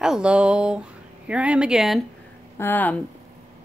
Hello, here I am again. Um,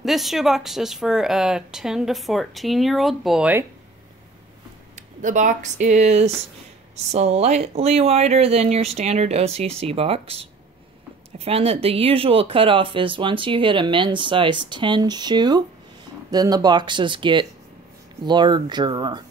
this shoebox is for a 10 to 14 year old boy. The box is slightly wider than your standard OCC box. I found that the usual cutoff is once you hit a men's size 10 shoe, then the boxes get larger.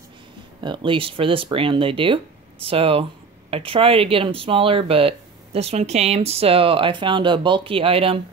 At least for this brand they do. So I try to get them smaller, but this one came, so I found a bulky item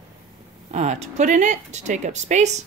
uh, to put in it to take up space.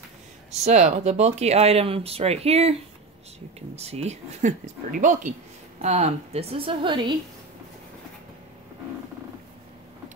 So the bulky items right here, as you can see, is pretty bulky. Um, this is a hoodie.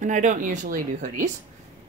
And I don't usually do hoodies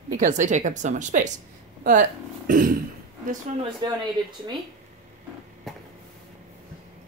because they take up so much space. But this one was donated to me.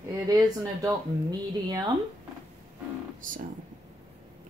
It is an adult medium. So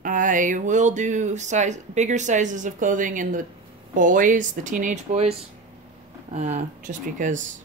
I will do size bigger sizes of clothing in the boys, the teenage boys, uh, just because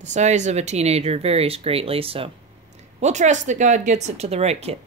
the size of a teenager varies greatly. So we'll trust that God gets it to the right kid.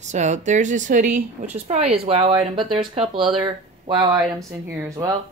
So there's his hoodie, which is probably his wow item, but there's a couple other wow items in here as well.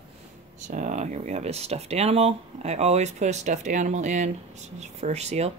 So here we have his stuffed animal. I always put a stuffed animal in This is for seal.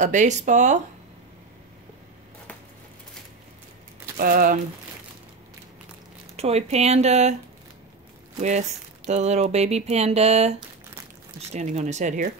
A baseball, um, toy panda with the little baby panda standing on his head here.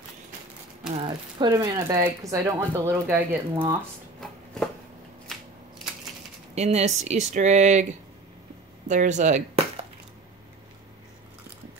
Uh, put him in a bag because I don't want the little guy getting lost. In this Easter egg, there's a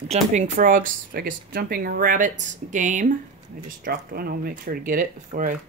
jumping frogs, I guess jumping rabbits game. I just dropped one. I'll make sure to get it before I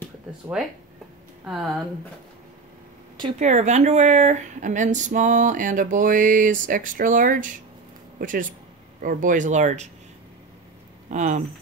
put this away. Um, two pair of underwear, a men's small and a boy's extra large, which is, or boy's large. Um,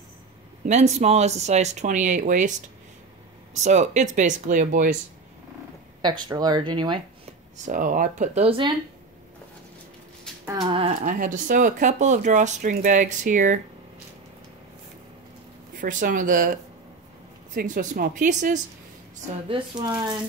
men's small is a size 28 waist, so it's basically a boy's extra large anyway. So I put those in. Uh, I had to sew a couple of drawstring bags here for some of the things with small pieces. So this one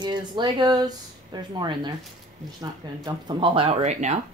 is Legos. There's more in there. I'm just not going to dump them all out right now.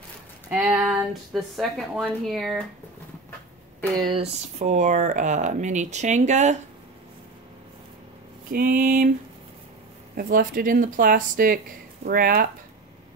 And the second one here is for uh, mini Jenga game. I've left it in the plastic wrap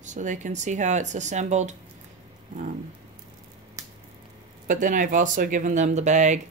so they can see how it's assembled. Um, but then I've also given them the bag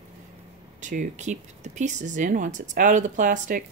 to keep the pieces in once it's out of the plastic.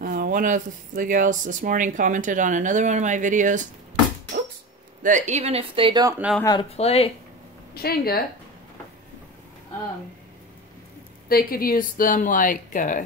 Uh, one of the gals this morning commented on another one of my videos oops, that even if they don't know how to play Jenga, um, they could use them like uh,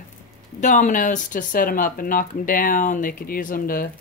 dominoes to set them up and knock them down. They could use them to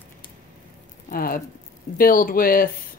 uh, build with,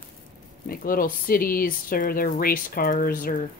make little cities or their race cars or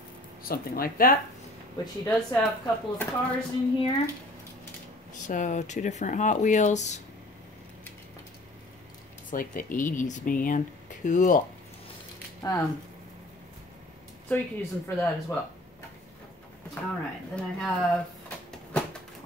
something like that which he does have a couple of cars in here. So two different Hot Wheels. It's like the 80s, man. Cool. Um, so you can use them for that as well. Alright, then I have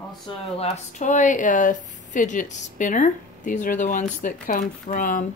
also last toy, a fidget spinner. These are the ones that come from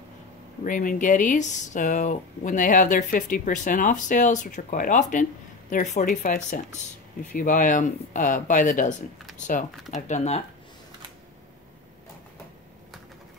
Raymond Geddes. So when they have their 50% off sales, which are quite often, they're 45 cents if you buy them uh, by the dozen. So I've done that.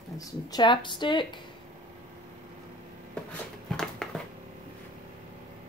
And some chapstick.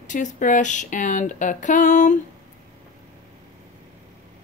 Toothbrush and a comb.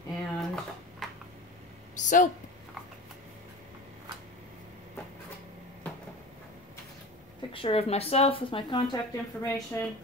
And soap. Picture of myself with my contact information.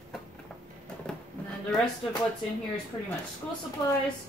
The rest of what's in here is pretty much school supplies.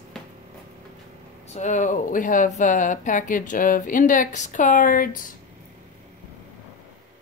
So we have a package of index cards,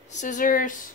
scissors,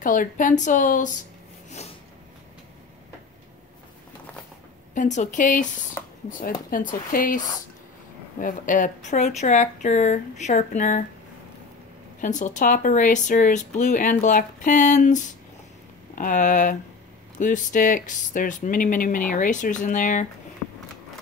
colored pencils, pencil case, inside the pencil case. We have a protractor, sharpener, pencil top erasers, blue and black pens, uh, glue sticks. There's many, many, many erasers in there.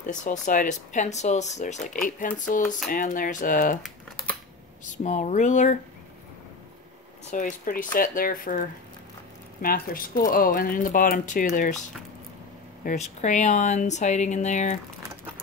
This whole side is pencils. There's like eight pencils and there's a small ruler. So he's pretty set there for math or school. Oh, and in the bottom too, there's there's crayons hiding in there.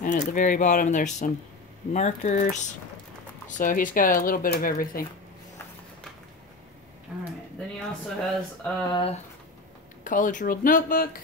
And at the very bottom, there's some markers. So he's got a little bit of everything. Alright, then he also has a college ruled notebook.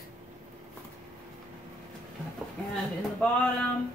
And in the bottom,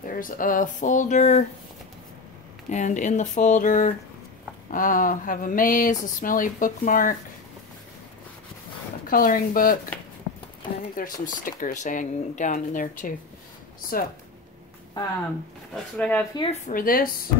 there's a folder. And in the folder, uh, have a maze, a smelly bookmark, a coloring book, and I think there's some stickers hanging down in there too. So, um, that's what I have here for this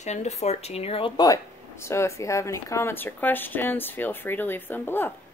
10 to 14 year old boy. So if you have any comments or questions, feel free to leave them below.